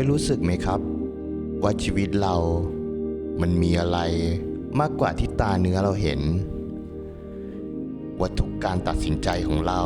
ยรู้สึกไหมครับ ว่าชีวิตเรา มันมีอะไรมากกว่าที่ตาเนื้อเราเห็น ว่าทุกการตัดสินใจของเรา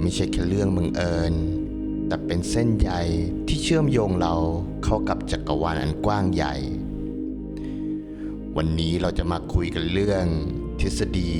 ไม่ใช่แค่เรื่องบังเอิญ แต่เป็นเส้นใยที่เชื่อมโยงเราเข้ากับจักรวาลอันกว้างใหญ่ วันนี้เราจะมาคุยกันเรื่อง ทฤษฎี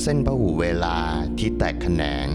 เส้นพหูเวลาที่แตกแขนง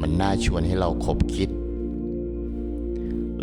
มันน่าชวนให้เราคบคิด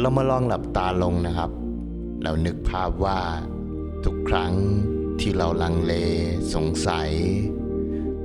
เรามาลองหลับตาลงนะครับ เรานึกภาพว่าทุกครั้งที่เราลังเล สงสัย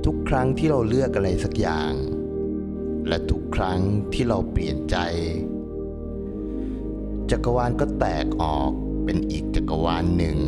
ทุกครั้งที่เราเลือกอะไรสักอย่าง และทุกครั้งที่เราเปลี่ยนใจ จักรวาลก็แตกออกเป็นอีกจักรวาลหนึ่ง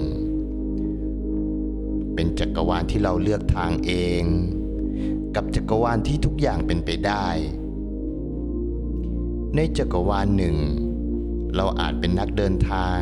เป็นจักรวาลที่เราเลือกทางเอง กับจักรวาลที่ทุกอย่างเป็นไปได้ ในจักรวาลหนึ่ง เราอาจเป็นนักเดินทาง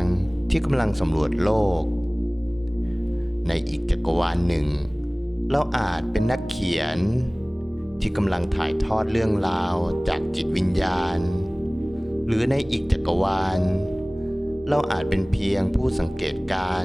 ที่กำลังสำรวจโลก ในอีกจักรวาลหนึ่ง เราอาจเป็นนักเขียน ที่กำลังถ่ายทอดเรื่องราวจากจิตวิญญาณ หรือในอีกจักรวาล เราอาจเป็นเพียงผู้สังเกตการ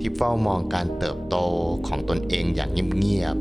ที่เฝ้ามองการเติบโตของตนเองอย่างเงียบ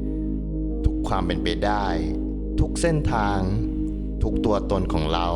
ๆ ทุกความเป็นไปได้ ทุกเส้นทาง ทุกตัวตนของเรา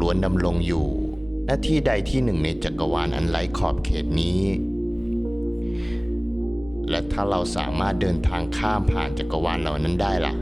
ล้วนดำรงอยู่หน้าที่ใดที่หนึ่งในจักรวาลอันไร้ขอบเขตนี้ และถ้าเราสามารถเดินทางข้ามผ่านจักรวาลเหล่านั้นได้ล่ะ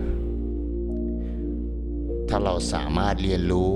ถ้าเราสามารถเรียนรู้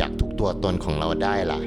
จากทุกตัวตนของเราได้ล่ะ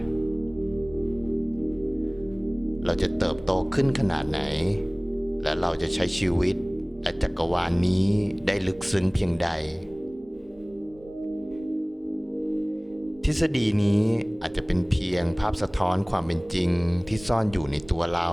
เราจะเติบโตขึ้นขนาดไหน และเราจะใช้ชีวิตและจักรวาลนี้ได้ลึกซึ้งเพียงใด ทฤษฎีนี้อาจจะเป็นเพียงภาพสะท้อนความเป็นจริงที่ซ่อนอยู่ในตัวเรา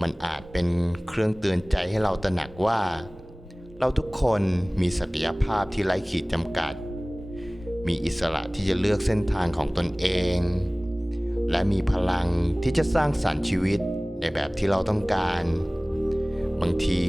มันอาจเป็นเครื่องเตือนใจให้เราตระหนักว่า เราทุกคนมีศักยภาพที่ไร้ขีดจำกัด มีอิสระที่จะเลือกเส้นทางของตนเอง และมีพลังที่จะสร้างสรรค์ชีวิตในแบบที่เราต้องการ บางที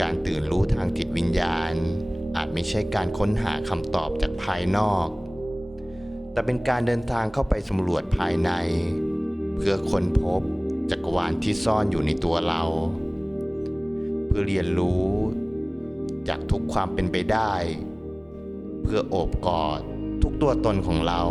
การตื่นรู้ทางจิตวิญญาณ อาจไม่ใช่การค้นหาคำตอบจากภายนอก แต่เป็นการเดินทางเข้าไปสำรวจภายใน เพื่อค้นพบจักรวาลที่ซ่อนอยู่ในตัวเรา เพื่อเรียนรู้ จากทุกความเป็นไปได้ เพื่อโอบกอดทุกตัวตนของเรา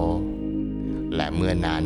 และเมื่อนั้น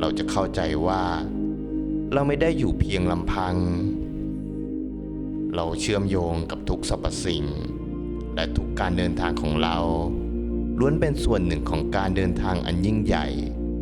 เราจะเข้าใจว่า เราไม่ได้อยู่เพียงลำพัง เราเชื่อมโยงกับทุกสรรพสิ่ง และทุกการเดินทางของเรา ล้วนเป็นส่วนหนึ่งของการเดินทางอันยิ่งใหญ่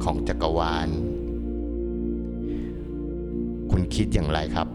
ของจักรวาล คุณคิดอย่างไรครับ